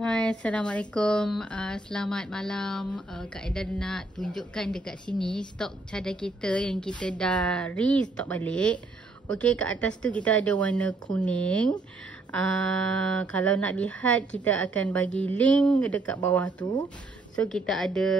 Hai, Assalamualaikum. Uh, selamat malam. Uh, Kak Aida nak tunjukkan dekat sini stok cadar kita yang kita dah restock balik. Okey, kat atas tu kita ada warna kuning. Uh, kalau nak lihat, kita akan bagi link dekat bawah tu. So, kita ada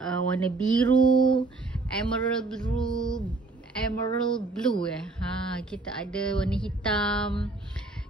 uh, warna biru, emerald blue, emerald blue eh. Ha, kita ada warna hitam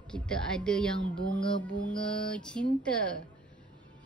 kita ada yang bunga-bunga cinta.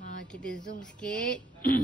Ha, kita zoom sikit.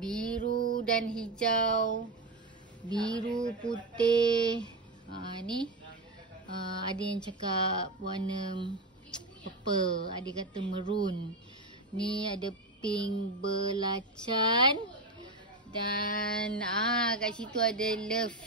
Biru dan hijau. Biru putih. Ha, ni ha, ada yang cakap warna purple. Ada kata maroon. Ni ada pink belacan. Dan ah kat situ ada love.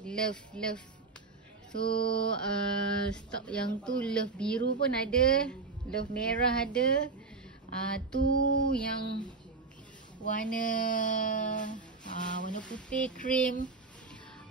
Love, love. So uh, stok yang tu love biru pun ada Love merah ada. Uh, Tu yang warna uh, Warna putih cream.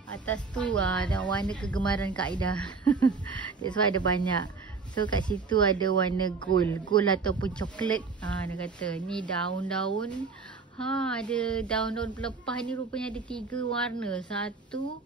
Atas tu uh, ada warna kegemaran Kak Aida. That's why ada banyak. So kat situ ada warna gold. Gold ataupun coklat. Uh, Dia kata ni daun-daun. Ha ada daun-daun pelepah ni rupanya ada tiga warna. Satu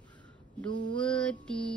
Dua, tiga.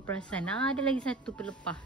Baru perasan. Ah, ada lagi satu pelepah.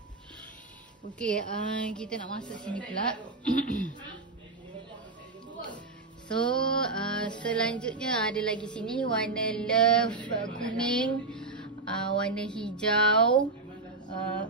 Okay, uh, kita nak masuk sini pula. so, uh, selanjutnya ada lagi sini warna love uh, kuning, uh, warna hijau uh,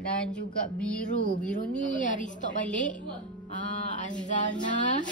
dan juga biru. Biru ni hari stok balik. Uh, Anzalna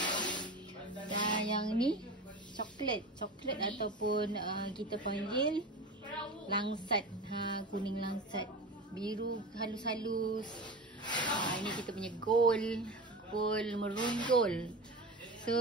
dan yang ni coklat. Coklat ataupun uh, kita panggil langsat. Ha kuning langsat. Biru halus-halus. Uh, ini kita punya gold. Gold maroon gold. So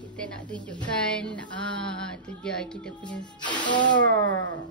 kita nak tunjukkan ah uh, tu dia kita punya store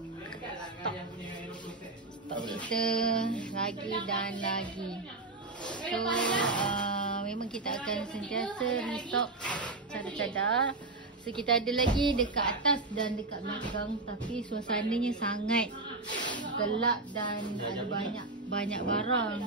kita lagi dan lagi kita akan sentiasa restock cadar-cadar. So kita ada lagi dekat atas dan dekat belakang tapi suasananya sangat gelap dan ada banyak banyak barang.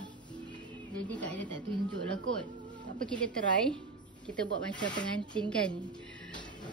Jadi Kak Aida tak tunjuk lah kot. Apa kita try. Kita buat macam pengantin kan.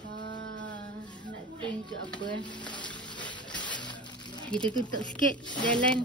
Ha, nak tunjuk apa. Kita tutup sikit jalan.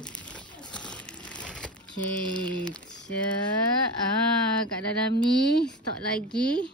Okay. Ah, kat dalam ni stok lagi.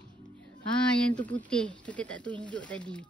Ha, yang tu putih. Kita tak tunjuk tadi.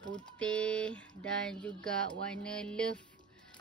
Putih dan juga warna love.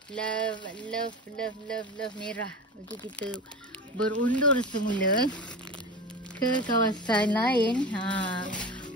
Love, love, love, love, love merah. Okey, kita berundur semula ke kawasan lain. Ha.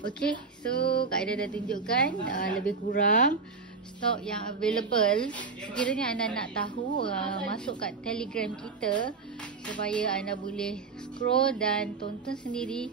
Okey, so Kak Aida dah tunjukkan uh, lebih kurang stok yang available. Sekiranya anda nak tahu, uh, masuk kat telegram kita supaya anda boleh scroll dan tonton sendiri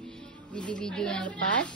video-video yang lepas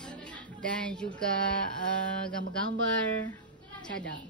dan juga uh, gambar-gambar cadang.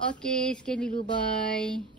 Okey, sekian dulu bye.